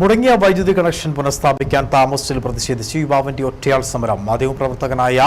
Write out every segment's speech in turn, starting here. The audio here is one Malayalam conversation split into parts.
മുടങ്ങിയ വൈദ്യുതി കണക്ഷൻ പുനഃസ്ഥാപിക്കാൻ താമസിച്ചതിൽ പ്രതിഷേധിച്ച് യുവാവിന്റെ ഒറ്റയാൾ സമരം. മാധ്യമപ്രവർത്തകനായ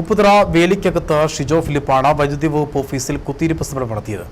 ഉപ്പുതറ വേലിക്കകത്ത് ഷിജോ ഫിലിപ്പാണ് വൈദ്യുതി വകുപ്പ് ഓഫീസിൽ കുത്തിയിരിപ്പ് സമരം നടത്തിയത്.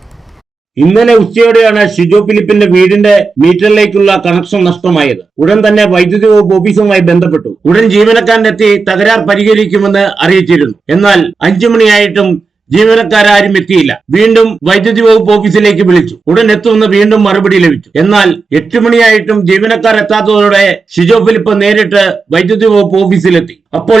ഇന്നലെ ഉച്ചയോടെയാണ് ഷിജോ ഫിലിപ്പിന്റെ വീടിന്റെ മീറ്ററിലേക്കുള്ള കണക്ഷൻ നഷ്ടമായത്. ഉടൻ തന്നെ വൈദ്യുതി വകുപ്പ് ഓഫീസുമായി ബന്ധപ്പെട്ടു. ഉടൻ ജീവനക്കാരനെത്തി തകരാർ പരിഹരിക്കുമെന്ന് അറിയിച്ചിരുന്നു. എന്നാൽ അഞ്ചു മണിയായിട്ടും ജീവനക്കാരും എത്തിയില്ല. വീണ്ടും വൈദ്യുതി വകുപ്പ് ഓഫീസിലേക്ക് വിളിച്ചു. ഉടൻ എത്തുമെന്ന് വീണ്ടും മറുപടി ലഭിച്ചു. എന്നാൽ എട്ട് മണിയായിട്ടും ജീവനക്കാർ എത്താത്തതോടെ ഷിജോ ഫിലിപ്പ് നേരിട്ട് വൈദ്യുതി വകുപ്പ് ഓഫീസിലെത്തി. അപ്പോൾ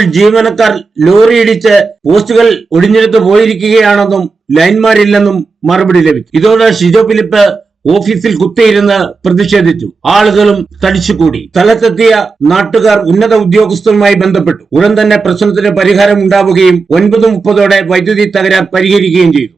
ജീവനക്കാർ ലോറി ഇടിച്ച് പോസ്റ്റുകൾ ഒടിഞ്ഞെടുത്ത് പോയിരിക്കുകയാണെന്നും ലൈൻമാരില്ലെന്നും മറുപടി ലഭിച്ചു. ഇതോടെ ഷിജോ ഫിലിപ്പ് ഓഫീസിൽ കുത്തിയിരുന്ന് പ്രതിഷേധിച്ചു. ആളുകളും തടിച്ചുകൂടി. സ്ഥലത്തെത്തിയ നാട്ടുകാർ ഉന്നത ഉദ്യോഗസ്ഥരുമായി ബന്ധപ്പെട്ടു. ഉടൻ തന്നെ പ്രശ്നത്തിന് പരിഹാരം ഉണ്ടാവുകയും ഒൻപത് മുപ്പതോടെ വൈദ്യുതി തകരാർ പരിഹരിക്കുകയും ചെയ്തു.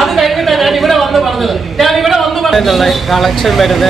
അത് കഴിഞ്ഞിട്ടാണ് ഞാൻ ഇവിടെ വന്ന് പറഞ്ഞത്. ഞാൻ ഇവിടെ വന്ന് എന്നുള്ള കളക്ഷൻ വരുന്ന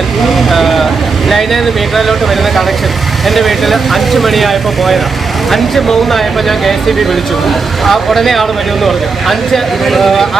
ലൈനിൽ നിന്ന് മീറ്ററിലോട്ട് വരുന്ന കളക്ഷൻ എന്റെ വീട്ടിൽ അഞ്ച് മണിയായപ്പോൾ പോയതാണ് അഞ്ച് മൂന്നായപ്പോൾ ഞാൻ കെ എസ് ബി വിളിച്ചു. ആ ഉടനെ ആൾ വരുമെന്ന് പറഞ്ഞു. അഞ്ച്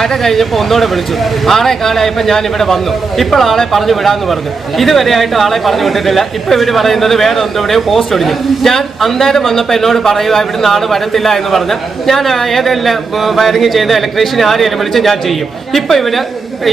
അര കഴിഞ്ഞപ്പോൾ ഒന്നോടെ വിളിച്ചു. ആറേ കാലായപ്പോൾ ഞാൻ ഇവിടെ വന്നു. ഇപ്പോൾ ആളെ പറഞ്ഞു വിടാമെന്ന് പറഞ്ഞു. ഇതുവരെ ആയിട്ട് ആളെ പറഞ്ഞു വിട്ടിട്ടില്ല. ഇപ്പോൾ ഇവർ പറയുന്നത് വേറെ എന്തെവിടെയോ പോസ്റ്റ് ഒടിഞ്ഞു. ഞാൻ അന്നേരം വന്നപ്പോൾ എന്നോട് പറയുക ഇവിടുന്ന് ആൾ വരത്തില്ല എന്ന് പറഞ്ഞ്. ഞാൻ ഏതെല്ലാം വയറിങ് ചെയ്ത ഇലക്ട്രീഷ്യൻ ആരെയും വിളിച്ച് ഞാൻ ചെയ്യും. ഇപ്പോൾ ഇവർ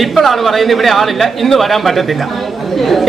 ഇപ്പോഴാണ് പറയുന്നത് ഇവിടെ ആളില്ല. ഇന്ന് വരാൻ പറ്റത്തില്ല.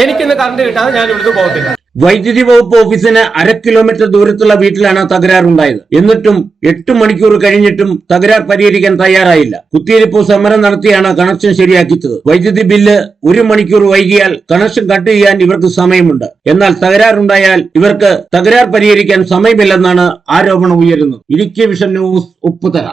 എനിക്കിന്ന് കറണ്ട് കിട്ടാതെ ഞാൻ ഇവിടുന്ന് പോകത്തില്ല. വൈദ്യുതി വകുപ്പ് ഓഫീസിന് അര കിലോമീറ്റർ ദൂരത്തുള്ള വീട്ടിലാണ് തകരാറുണ്ടായത്. എന്നിട്ടും എട്ട് മണിക്കൂർ കഴിഞ്ഞിട്ടും തകരാർ പരിഹരിക്കാൻ തയ്യാറായില്ല. കുത്തിയിരിപ്പ് സമരം നടത്തിയാണ് കണക്ഷൻ ശരിയാക്കിച്ചത്. വൈദ്യുതി ബില്ല് ഒരു മണിക്കൂർ വൈകിയാൽ കണക്ഷൻ കട്ട് ചെയ്യാൻ ഇവർക്ക് സമയമുണ്ട്. എന്നാൽ തകരാറുണ്ടായാൽ ഇവർക്ക് തകരാർ പരിഹരിക്കാൻ സമയമില്ലെന്നാണ് ആരോപണം ഉയരുന്നത്. Idukki vision news Upputhara.